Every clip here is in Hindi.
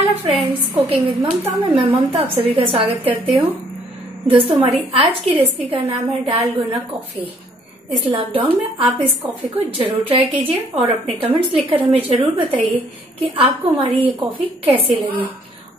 Hello friends cooking with Mamta में मैं ममता आप सभी का स्वागत करती हूँ। दोस्तों, हमारी आज की रेसिपी का नाम है डाल गोना कॉफ़ी इस लॉकडाउन में आप इस कॉफ़ी को ज़रूर ट्राई कीजिए और अपने कमेंट्स लिखकर हमें ज़रूर बताइए कि आपको हमारी ये कॉफ़ी कैसी लगी।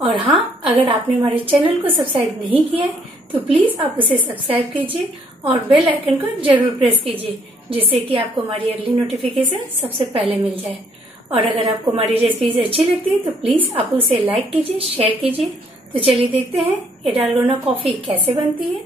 और हाँ अगर आपने हमारे चैनल को सब्सक्राइब नहीं किया है तो प्लीज़ आप उसे सब्सक्राइब कीजिए और बेल आइकन को ज़रूर प्रेस कीजिए, जिससे कि आपको हमारी अगली नोटिफिकेशन सबसे पहले मिल जाए। और अगर आपको हमारी रेसिपीज़ अच्छी लगती है तो प्लीज़ आप उसे लाइक कीजिए शेयर कीजिए। तो चलिए देखते हैं ये डालगोना कॉफ़ी कैसे बनती है।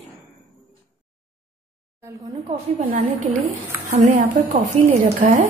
डालगोना कॉफ़ी बनाने के लिए हमने यहाँ पर कॉफ़ी ले रखा है।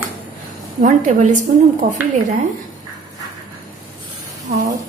वन टेबल स्पून हम कॉफ़ी ले रहे हैं। और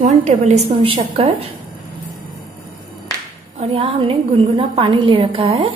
वन टेबल स्पून शक्कर। और यहाँ हमने गुनगुना पानी ले रखा है।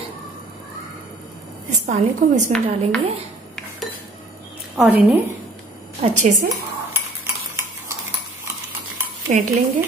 इस पानी को हम इसमें डालेंगे। और इन्हें अच्छे से फेंट लेंगे।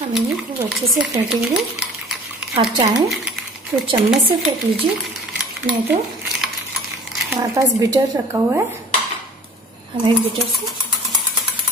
हम इन्हें खूब अच्छे से फेंटेंगे। आप चाहें तो चम्मच से फेंट लीजिए, नहीं तो हमारे पास बिटर रखा हुआ है। हम एक बिटर से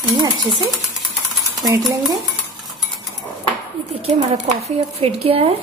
इन्हें अच्छे से फेंट लेंगे। ये देखिए, हमारा कॉफ़ी अब फेंट गया है।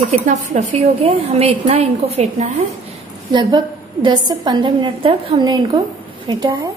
ये कितना फ्लफी हो गया है। हमें इतना इनको फेंटना है। लगभग 10 से 15 मिनट तक हमने इनको फेंटा है।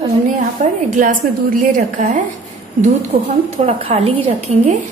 और हमने यहाँ पर एक गिलास में दूध ले रखा है। दूध को हम थोड़ा खाली ही रखेंगे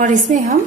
और इसमें हम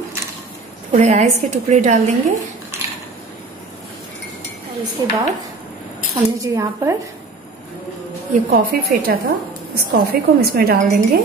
थोड़े आइस के टुकड़े डाल देंगे। और इसके बाद हमने जो यहाँ पर ये कॉफ़ी फेंटा था उस कॉफ़ी को हम इसमें डाल देंगे।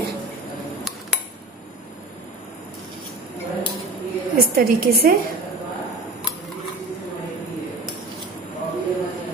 इस तरीके से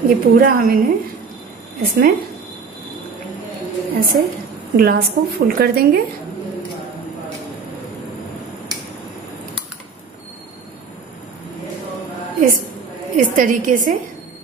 ये पूरा हम इन्हें इसमें ऐसे ग्लास को फुल कर देंगे। इस इस तरीके से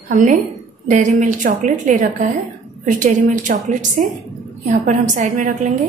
हमने डेयरी मिल्क चॉकलेट ले रखा है। उस डेयरी मिल्क चॉकलेट से यहाँ पर हम साइड में रख लेंगे।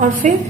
और फिर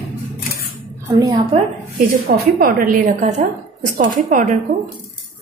हमने यहाँ पर ये जो कॉफ़ी पाउडर ले रखा था, उस कॉफ़ी पाउडर को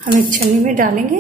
हम एक छन्नी में डालेंगे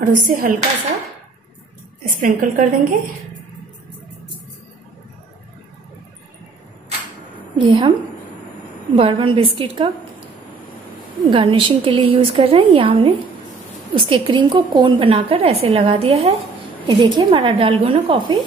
और उससे हल्का सा स्प्रिंकल कर देंगे। ये हम बर्बन बिस्किट का गार्निशिंग के लिए यूज़ कर रहे हैं। यहाँ हमने उसके क्रीम को कोन बनाकर ऐसे लगा दिया है। ये देखिए, हमारा डालगोना कॉफ़ी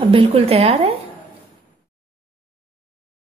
अब बिल्कुल तैयार है।